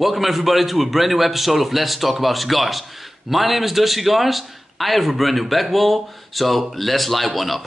Welcome everybody to a brand new episode of Let's Talk About Cigars. My name is Dutch Cigars. I have a brand new back wall, so let's light one up.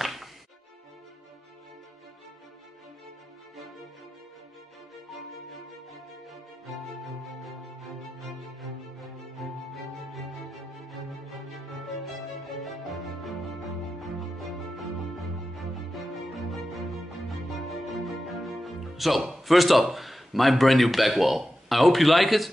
So, first up, my brand new back wall. I hope you like it.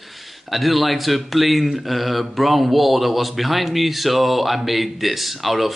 I didn't like the plain uh, brown wall that was behind me, so I made this out of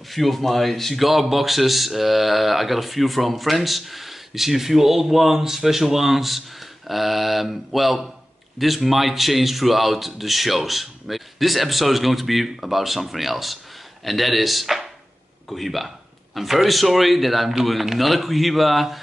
a few of my cigar boxes. Uh, I got a few from friends. You see a few old ones, special ones. Um, well, this might change throughout the shows. This episode is going to be about something else, and that is Cohiba. I'm very sorry that I'm doing another Cohiba.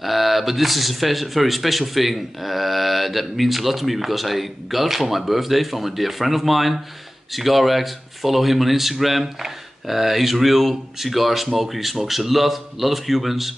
Uh, but this is a very special thing uh, that means a lot to me because I got it for my birthday from a dear friend of mine, Cigar Act. Follow him on Instagram. Uh, he's a real cigar smoker. He smokes a lot, a lot of Cubans.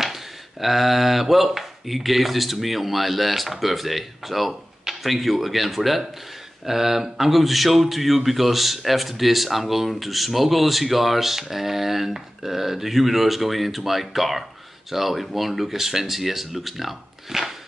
Uh, well, he gave this to me on my last birthday. So thank you again for that. Um, I'm going to show it to you because after this I'm going to smoke all the cigars and uh, the humidor is going into my car so it won't look as fancy as it looks now.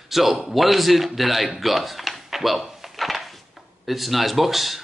So what is it that I got? Well, it's a nice box.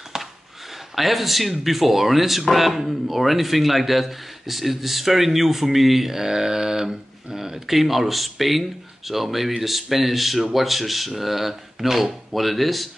I haven't seen it before on Instagram or anything like that. It's, it's very new for me. Um, uh, it came out of Spain, so maybe the Spanish uh, watchers uh, know what it is.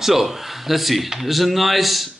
So let's see. There's a nice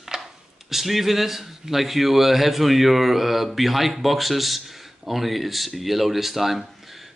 sleeve in it, like you uh, have on your uh, Behike boxes only it's yellow this time.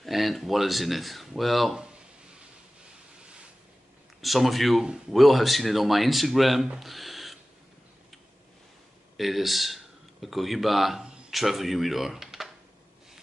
And what is in it? Well some of you will have seen it on my Instagram. It is a Cohiba travel humidor.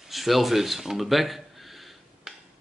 It's velvet on the back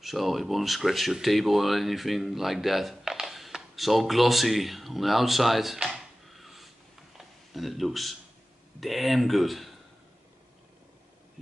so it won't scratch your table or anything like that. It's all glossy on the outside and it looks damn good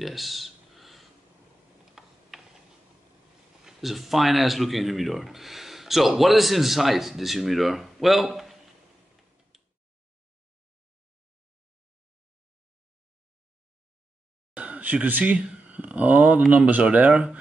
Yes. It's a fine ass looking humidor. So what is inside this humidor? Well, as you can see, all the numbers are there,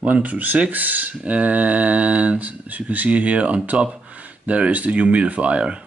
one through six, and as you can see here on top, there is the humidifier.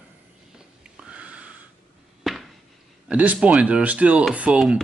At this point, there is still a foam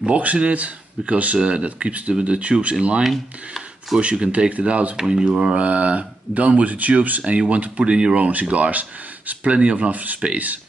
box in it because uh, that keeps the, the, tubes in line. Of course you can take that out when you are uh, done with the tubes and you want to put in your own cigars. There's plenty of enough space.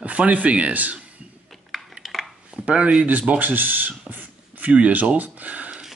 A funny thing is, apparently this box is a few years old.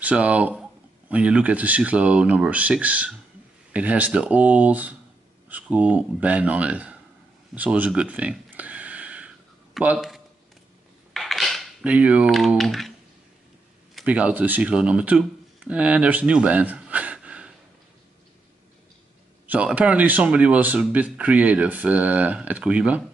So when you look at the Siglo number 6, it has the old school band on it. It's always a good thing. But then you pick out the Siglo number two, and there's the new band. so apparently somebody was a bit creative uh, at Cohiba.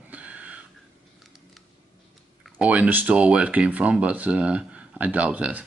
Or in the store where it came from, but uh, I doubt that.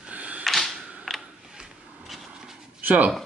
So,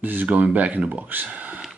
this is going back in the box.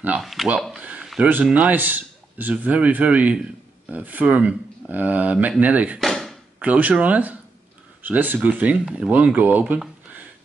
Now, well, there is a nice, there's a very, very uh, firm uh, magnetic closure on it. So that's a good thing. It won't go open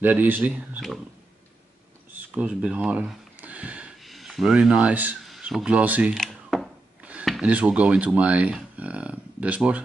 that easily. So this goes a bit harder. Very nice, so glossy. And this will go into my uh, dashboard.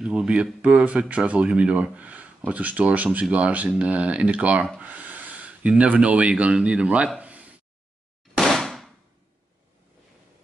It will be a perfect travel humidor or to store some cigars in, uh, in the car. You never know when you're gonna need them, right?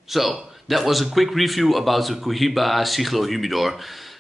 So, that was a quick review about the Cohiba Siglo Humidor.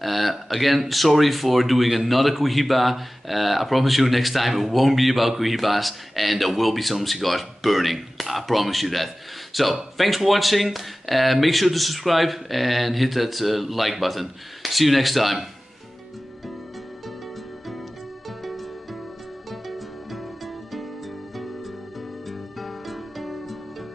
Uh, again, sorry for doing another Cohiba. Uh, I promise you next time it won't be about Cohibas and there will be some cigars burning. I promise you that. So, thanks for watching. Uh, make sure to subscribe and hit that uh, like button. See you next time.